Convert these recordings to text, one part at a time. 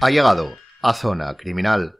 Ha llegado a Zona Criminal.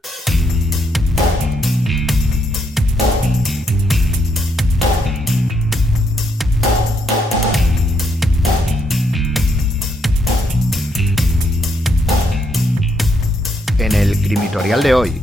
En el crimitorial de hoy,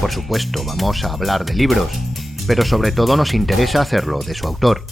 por supuesto, vamos a hablar de libros, pero sobre todo nos interesa hacerlo de su autor.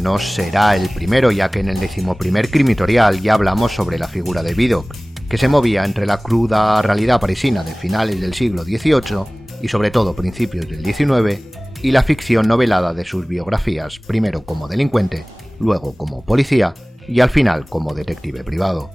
No será el primero, ya que en el decimoprimer crimitorial ya hablamos sobre la figura de Vidocq, que se movía entre la cruda realidad parisina de finales del siglo XVIII y sobre todo principios del XIX, y la ficción novelada de sus biografías, primero como delincuente, luego como policía y al final como detective privado.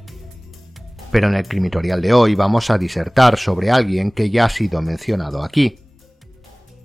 Pero en el crimitorial de hoy vamos a disertar sobre alguien que ya ha sido mencionado aquí,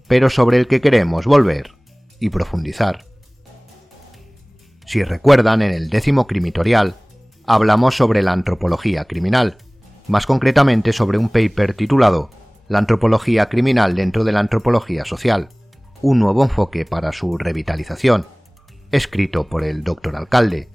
pero sobre el que queremos volver y profundizar. Si recuerdan, en el décimo crimitorial hablamos sobre la antropología criminal, más concretamente sobre un paper titulado La antropología criminal dentro de la antropología social, un nuevo enfoque para su revitalización, escrito por el doctor alcalde.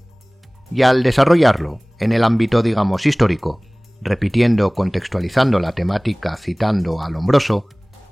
Y al desarrollarlo en el ámbito, digamos, histórico, repitiendo, contextualizando la temática citando a Lombroso,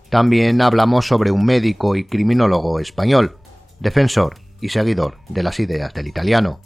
también hablamos sobre un médico y criminólogo español, defensor y seguidor de las ideas del italiano,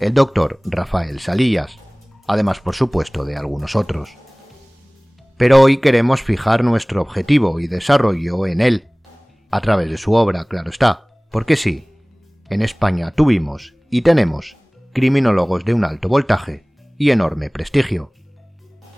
el doctor Rafael Salillas, además por supuesto de algunos otros. Pero hoy queremos fijar nuestro objetivo y desarrollo en él, a través de su obra, claro está, porque sí, en España tuvimos y tenemos criminólogos de un alto voltaje y enorme prestigio.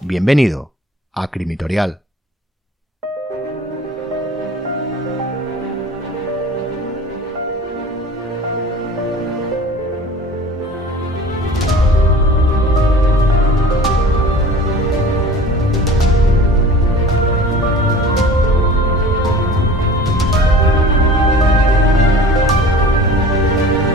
Bienvenido a Crimitorial.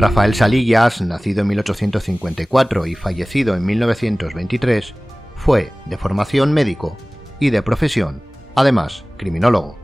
Rafael Salillas, nacido en 1854 y fallecido en 1923, fue de formación médico y de profesión, además, criminólogo.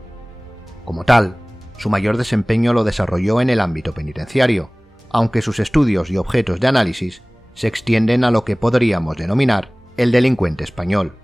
Como tal, su mayor desempeño lo desarrolló en el ámbito penitenciario, aunque sus estudios y objetos de análisis se extienden a lo que podríamos denominar el delincuente español.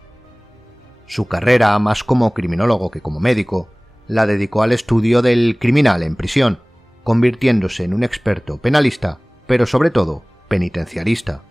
Su carrera, más como criminólogo que como médico, la dedicó al estudio del criminal en prisión, convirtiéndose en un experto penalista, pero sobre todo penitenciarista.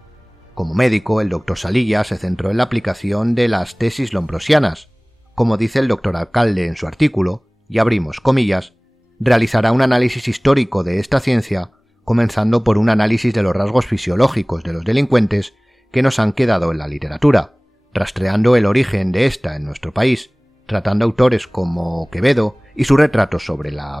Como médico, el doctor Salilla se centró en la aplicación de las tesis lombrosianas. Como dice el doctor alcalde en su artículo, y abrimos comillas, realizará un análisis histórico de esta ciencia, comenzando por un análisis de los rasgos fisiológicos de los delincuentes que nos han quedado en la literatura, rastreando el origen de esta en nuestro país, tratando autores como Quevedo y su retrato sobre la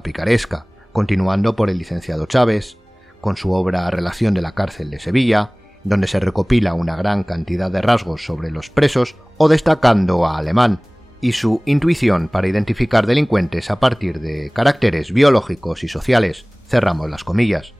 picaresca, continuando por el licenciado Chávez, con su obra Relación de la cárcel de Sevilla, donde se recopila una gran cantidad de rasgos sobre los presos, o destacando a Alemán y su intuición para identificar delincuentes a partir de caracteres biológicos y sociales. Cerramos las comillas.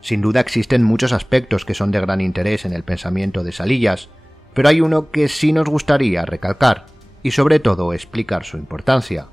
Sin duda existen muchos aspectos que son de gran interés en el pensamiento de Salillas, pero hay uno que sí nos gustaría recalcar, y sobre todo explicar su importancia.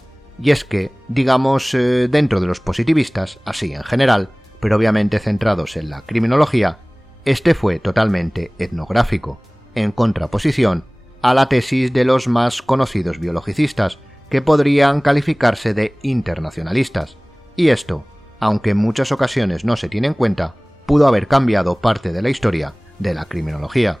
Y es que, digamos, eh, dentro de los positivistas, así en general, pero obviamente centrados en la criminología, este fue totalmente etnográfico, en contraposición a la tesis de los más conocidos biologicistas, que podrían calificarse de internacionalistas. Y esto, aunque en muchas ocasiones no se tiene en cuenta, pudo haber cambiado parte de la historia de la criminología.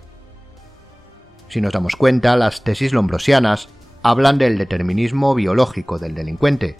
Si nos damos cuenta, las tesis lombrosianas hablan del determinismo biológico del delincuente,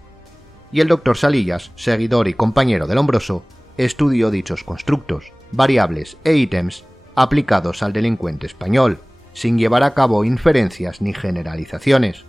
y el doctor Salillas, seguidor y compañero de Lombroso, estudió dichos constructos, variables e ítems aplicados al delincuente español, sin llevar a cabo inferencias ni generalizaciones.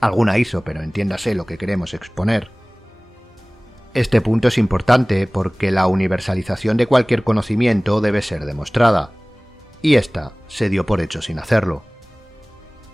Alguna hizo, pero entiéndase lo que queremos exponer. Este punto es importante porque la universalización de cualquier conocimiento debe ser demostrada, y ésta se dio por hecho sin hacerlo.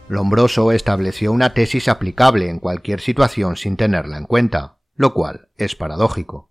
Lombroso estableció una tesis aplicable en cualquier situación sin tenerla en cuenta, lo cual es paradójico.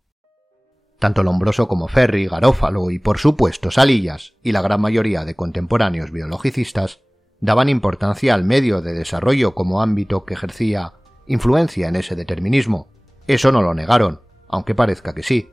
Tanto Lombroso como Ferri, Garófalo y por supuesto Salillas y la gran mayoría de contemporáneos biologicistas daban importancia al medio de desarrollo como ámbito que ejercía influencia en ese determinismo. Eso no lo negaron, aunque parezca que sí.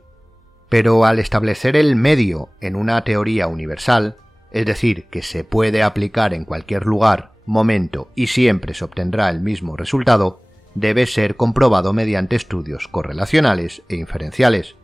Pero al establecer el medio en una teoría universal, es decir, que se puede aplicar en cualquier lugar, momento y siempre se obtendrá el mismo resultado, debe ser comprobado mediante estudios correlacionales e inferenciales.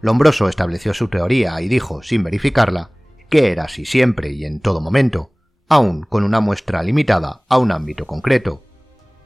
Lombroso estableció su teoría y dijo, sin verificarla, que era así siempre y en todo momento, aun con una muestra limitada a un ámbito concreto,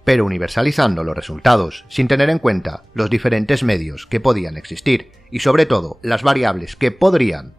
pero universalizando los resultados, sin tener en cuenta los diferentes medios que podían existir y sobre todo las variables que podrían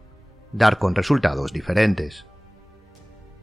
dar con resultados diferentes.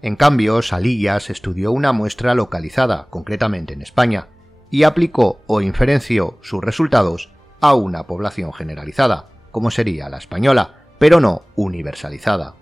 En cambio, Salillas estudió una muestra localizada, concretamente en España, y aplicó o inferenció sus resultados a una población generalizada, como sería la española, pero no universalizada.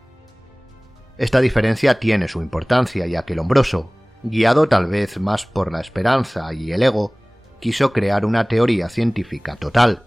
Esta diferencia tiene su importancia ya que Lombroso, guiado tal vez más por la esperanza y el ego, quiso crear una teoría científica total,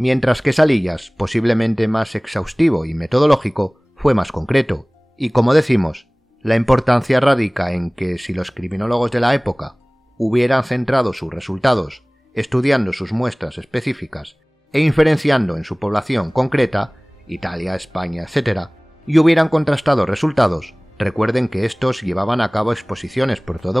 mientras que Salillas, posiblemente más exhaustivo y metodológico, fue más concreto, y como decimos, la importancia radica en que si los criminólogos de la época hubieran centrado sus resultados estudiando sus muestras específicas e inferenciando en su población concreta, Italia, España, etc., y hubieran contrastado resultados, recuerden que estos llevaban a cabo exposiciones por toda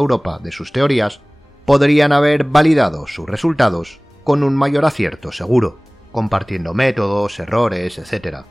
Europa de sus teorías, podrían haber validado sus resultados con un mayor acierto seguro, compartiendo métodos, errores, etc.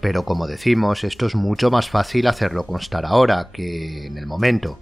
Pero como decimos, esto es mucho más fácil hacerlo constar ahora que en el momento.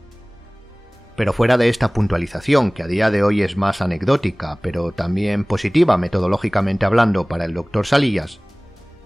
Pero fuera de esta puntualización, que a día de hoy es más anecdótica, pero también positiva metodológicamente hablando para el doctor Salillas,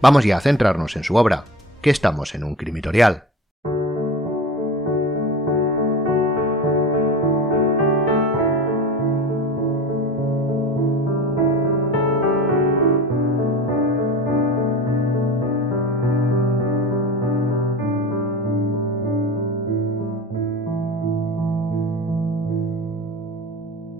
vamos ya a centrarnos en su obra, que estamos en un crimitorial.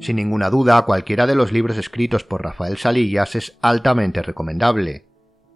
Sin ninguna duda, cualquiera de los libros escritos por Rafael Salillas es altamente recomendable,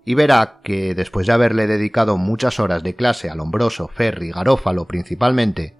y verá que, después de haberle dedicado muchas horas de clase a Lombroso, Ferri, Garófalo principalmente,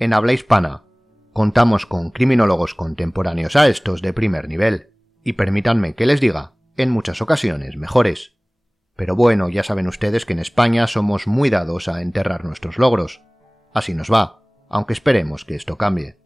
en habla hispana, contamos con criminólogos contemporáneos a estos de primer nivel, y permítanme que les diga, en muchas ocasiones mejores. Pero bueno, ya saben ustedes que en España somos muy dados a enterrar nuestros logros. Así nos va, aunque esperemos que esto cambie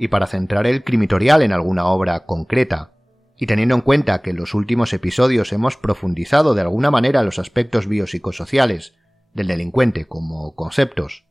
y para centrar el crimitorial en alguna obra concreta, y teniendo en cuenta que en los últimos episodios hemos profundizado de alguna manera los aspectos biopsicosociales del delincuente como conceptos,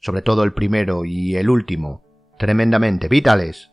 sobre todo el primero y el último, tremendamente vitales,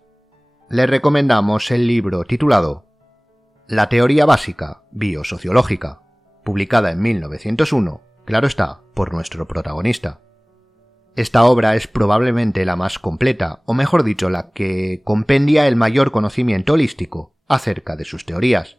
le recomendamos el libro titulado La teoría básica biosociológica, publicada en 1901, claro está, por nuestro protagonista. Esta obra es probablemente la más completa, o mejor dicho, la que compendia el mayor conocimiento holístico acerca de sus teorías.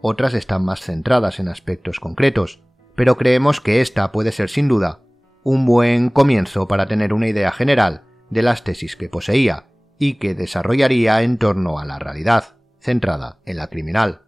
Otras están más centradas en aspectos concretos, pero creemos que esta puede ser sin duda un buen comienzo para tener una idea general de las tesis que poseía y que desarrollaría en torno a la realidad, centrada en la criminal,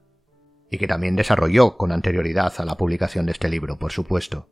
y que también desarrolló con anterioridad a la publicación de este libro, por supuesto.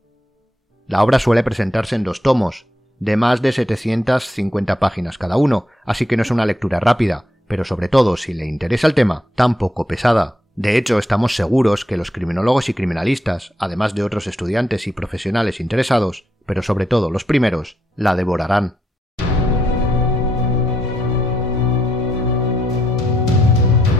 La obra suele presentarse en dos tomos, de más de 750 páginas cada uno, así que no es una lectura rápida, pero sobre todo si le interesa el tema, tampoco pesada. De hecho, estamos seguros que los criminólogos y criminalistas, además de otros estudiantes y profesionales interesados, pero sobre todo los primeros, la devorarán.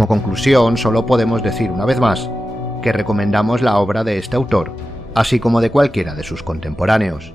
Como conclusión, solo podemos decir una vez más que recomendamos la obra de este autor, así como de cualquiera de sus contemporáneos.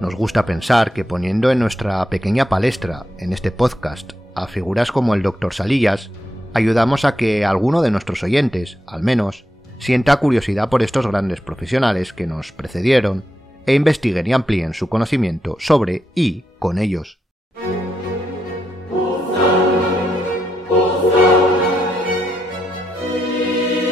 Nos gusta pensar que poniendo en nuestra pequeña palestra, en este podcast, a figuras como el Dr. Salillas, ayudamos a que alguno de nuestros oyentes, al menos, sienta curiosidad por estos grandes profesionales que nos precedieron e investiguen y amplíen su conocimiento sobre y con ellos.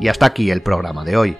Y hasta aquí el programa de hoy.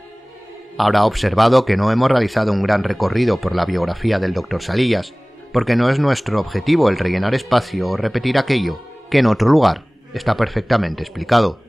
Habrá observado que no hemos realizado un gran recorrido por la biografía del Dr. Salillas, porque no es nuestro objetivo el rellenar espacio o repetir aquello que en otro lugar está perfectamente explicado.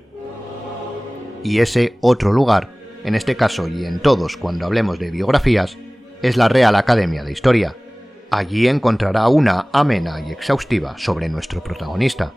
Y ese otro lugar, en este caso y en todos cuando hablemos de biografías, es la Real Academia de Historia. Allí encontrará una amena y exhaustiva sobre nuestro protagonista.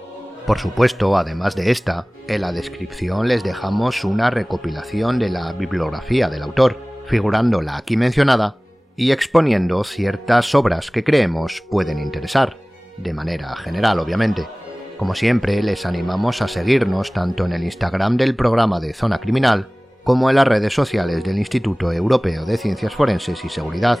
Por supuesto, además de esta, en la descripción les dejamos una recopilación de la bibliografía del autor, figurando la aquí mencionada y exponiendo ciertas obras que creemos pueden interesar, de manera general obviamente. Como siempre, les animamos a seguirnos tanto en el Instagram del programa de Zona Criminal como en las redes sociales del Instituto Europeo de Ciencias Forenses y Seguridad,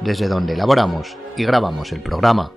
desde donde elaboramos y grabamos el programa.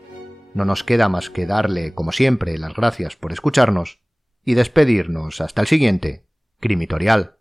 No nos queda más que darle, como siempre, las gracias por escucharnos y despedirnos hasta el siguiente, Crimitorial.